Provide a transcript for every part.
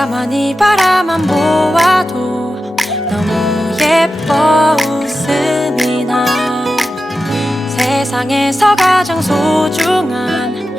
가만히 바라만 보아도 너무 예뻐 웃음이 나. 세상에서 가장 소중한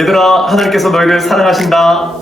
얘들아, 하나님께서 너희를 사랑하신다.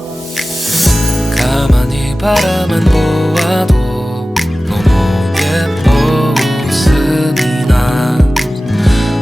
가만히 바라만 보아도 너무 예뻐 웃음이 나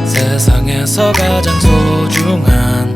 세상에서 가장 소중한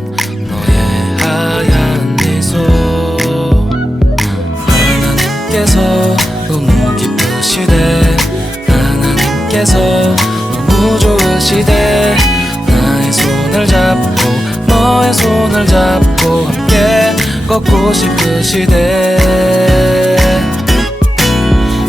손을 잡고 함께 걷고 싶은 시대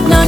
너는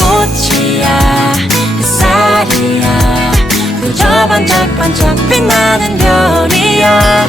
꽃이야 그 햇살이야. 그저 반짝반짝 빛나는 별이야.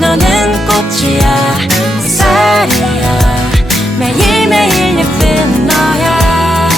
너는 꽃이야 그 햇살이야. 매일매일 예쁜 너야.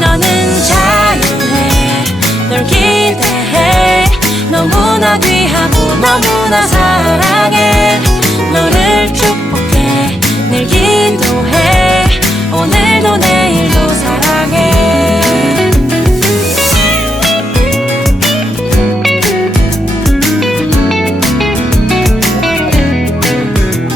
너는 자유해 널 기대해. 너무나 귀하고 너무나 사랑 사랑해. 너를 주